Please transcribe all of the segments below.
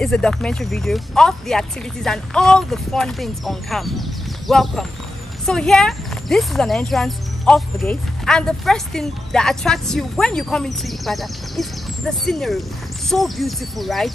is a documentary video of the activities and all the fun things on camp. Welcome. So here, this is an entrance of the gate and the first thing that attracts you when you come into Yikpata is the scenery. So beautiful, right?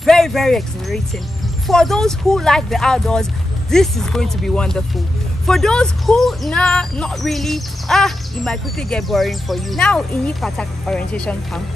Very, very exhilarating. For those who like the outdoors, this is going to be wonderful. For those who, nah, not really, ah, it might quickly get boring for you. Now in Yikpata orientation camp,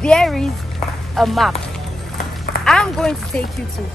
there is a map. I'm going to take you to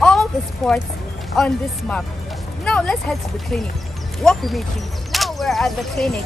all the sports on this map. Now let's head to the clinic. Walk with me please. Now we're at the clinic.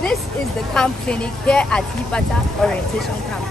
This is the camp clinic here at Yikpata Orientation Camp.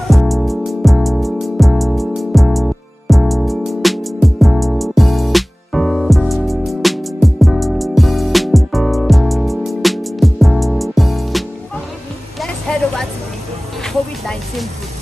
Let's head over to the COVID-19 booth.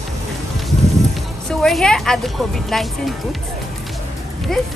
So we're here at the COVID-19 booth. This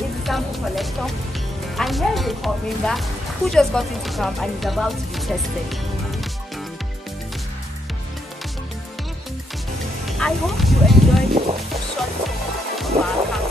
is the sample collector. And here is a member who just got into camp and is about to be tested. I hope you enjoyed the short of our camp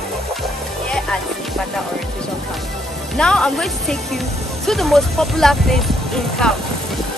here at Yikpata Orientation Camp. Now I'm going to take you to the most popular place in camp.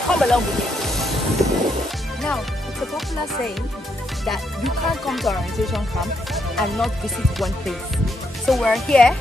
Come along with me. Now, it's a popular saying that you can't come to orientation camp and not visit one place. So we're here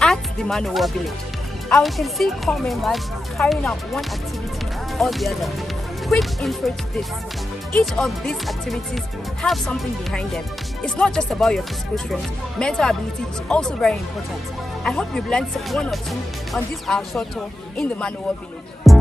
at the Man O'War village. And we can see corps members carrying out one activity or the other. Quick intro to this. Each of these activities have something behind them. It's not just about your physical strength. Mental ability is also very important. I hope you've learned one or two on this our short tour in the Man O'War village.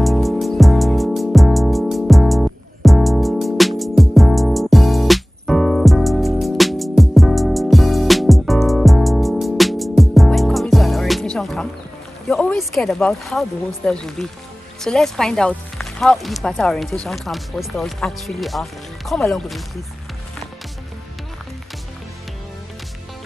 You're always scared about how the hostels will be. So let's find out how Yikpata orientation camp hostels actually are. Come along with me, please.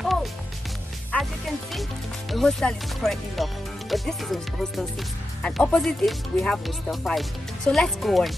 Oh, as you can see, the hostel is currently locked, but this is hostel 6, and opposite it, we have hostel 5. So let's go on.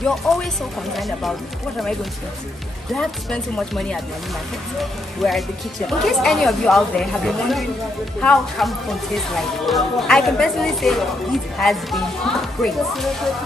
You're always so concerned about what am I going to eat? Do I have to spend so much money at the market? We're at the kitchen. In case any of you out there have been wondering how camp food tastes like, I can personally say it has been great.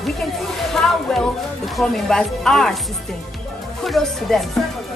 We can see how well the corps members are assisting. Kudos to them.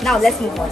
Now let's move on.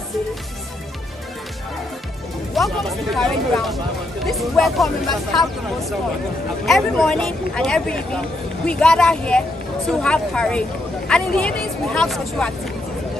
Welcome to the parade ground. This is where corps members have the most fun. Every morning and every evening, we gather here to have parade. And in the evenings, we have social activities.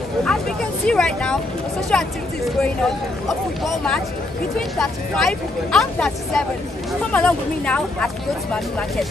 As we can see right now, a social activity is going on, a football match between 35 and 37. Come along with me now as we go to Mami Market.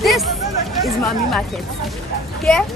This is Mami Market. Here,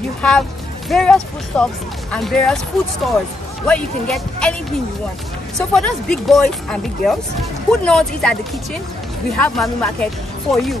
you have various foodstuffs and various food stores where you can get anything you want. So for those big boys and big girls who do not eat at the kitchen, we have Mami Market for you.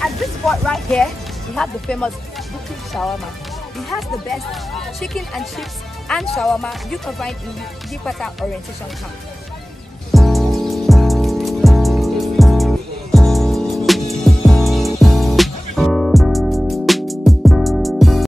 At this spot right here, we have the famous Bukit Shawarma. It has the best chicken and chips and shawarma you can find in Yikpata Orientation Camp.